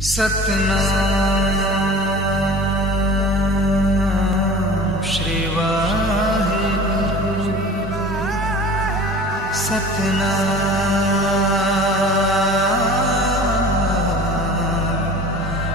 ਸਤਨਾਮ ਸ਼੍ਰੀ ਵਾਹਿਗੁਰੂ ਸਤਨਾਮ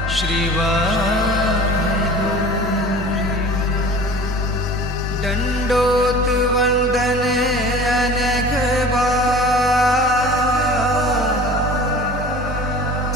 ਸ਼੍ਰੀ ਵਾਹਿਗੁਰੂ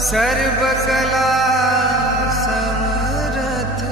ਸਰਬ ਕਲਾ ਸਮਰਥ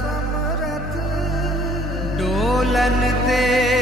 ਸਮਰਥ। ਡੋਲਨ ਤੇਰਾ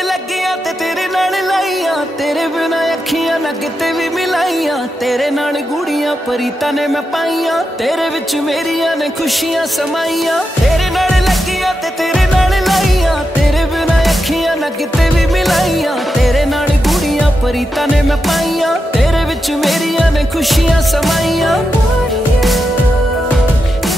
ਤੇਰੇ ਲੱਗੀਆਂ ਤੇ ਤੇਰੇ ਨਾਲ ਲਾਈਆਂ। ਤੇਰੇ ਬਿਨਾ ਅੱਖੀਆਂ ਨਾ ਕਿਤੇ ਵੀ ਮਿਲਾਈਆਂ। ਤੇਰੇ ਨਾਲ ਗੂੜੀਆਂ ਪਰੀਤਾਂ ਨੇ ਮੈਂ ਪਾਈਆਂ। ਤੇਰੇ ਵਿੱਚ ਮੇਰੀਆਂ ਨੇ ਖੁਸ਼ੀਆਂ ਸਮਾਈਆਂ। ਤੇਰੇ ਨਾਲ ਲੱਗੀਆਂ ਤੇ ਤੇਰੇ ਨਾਲ ਲਾਈਆਂ। ਤੇਰੇ ਬਿਨਾ ਅੱਖੀਆਂ ਨਾ ਕਿਤੇ ਵੀ ਮਿਲਾਈਆਂ। ਤੇਰੇ ਨਾਲ ਗੂੜੀਆਂ ਪਰੀਤਾਂ ਨੇ ਮੈਂ ਪਾਈਆਂ। ਤੇਰੇ ਵਿੱਚ ਮੇਰੀਆਂ ਨੇ ਖੁਸ਼ੀਆਂ ਸਮਾਈਆਂ।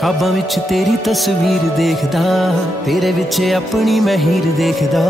ਖਾਬਾਂ ਵਿੱਚ ਤੇਰੀ ਤਸਵੀਰ ਦੇਖਦਾ, ਤੇਰੇ ਵਿੱਚ ਆਪਣੀ ਮੈਂ ਹੀਰ ਦੇਖਦਾ।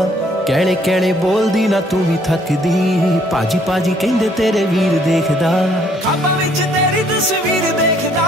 ਕਹਿਣੇ ਕਹਿਣੇ ਬੋਲਦੀ, ਨਾ ਤੂੰ ਵੀ ਥੱਕਦੀ। ਪਾਜੀ ਪਾਜੀ ਕਹਿੰਦੇ ਤੇਰੇ ਵੀਰ ਦੇਖਦਾ। ਖਾਬਾਂ ਵਿੱਚ ਤੇਰੀ ਤਸਵੀਰ ਦੇਖਦਾ,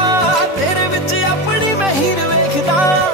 ਤੇਰੇ ਵਿੱਚ ਆਪਣੀ ਮੈਂ ਹੀਰ ਵੇਖਦਾ।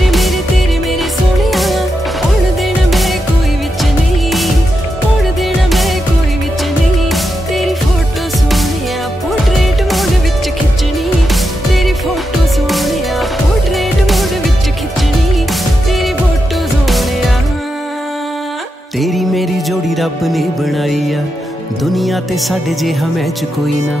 ਰੱਬ ਨੇ ਬਣਾਈ ਆ। ਦੁਨੀਆ ਤੇ ਸਾਡੇ ਜਿਹਾ ਮੈਚ ਕੋਈ ਨਾ।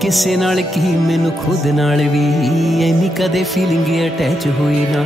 ਕਿਸੇ ਨਾਲ ਕੀ ਮੈਨੂੰ ਖੁਦ ਨਾਲ ਵੀ। ਐਨੀ ਕਦੇ ਫੀਲਿੰਗ ਅਟੈਚ ਹੋਈ ਨਾ।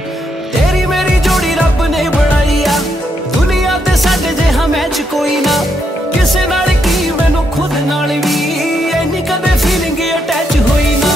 ਤੇਰੀ ਮੇਰੀ ਜੋੜੀ ਰੱਬ ਨੇ ਬਣਾਈ ਆ। ਦੁਨੀਆ ਤੇ ਸਾਡੇ ਜਿਹਾ ਮੈਚ ਕੋਈ ਨਾ। ਕਿਸੇ ਨਾਲ ਕੀ ਮੈਨੂੰ ਖੁਦ ਨਾਲ ਵੀ। ਐਨੀ ਕਦੇ ਫੀਲਿੰਗ ਅਟੈਚ ਹੋਈ ਨਾ।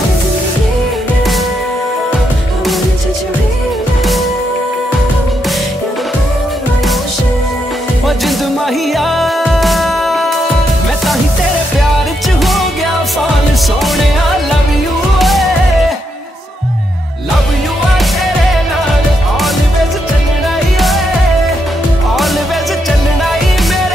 ਜਿੰਦ ਮਾਹੀਆ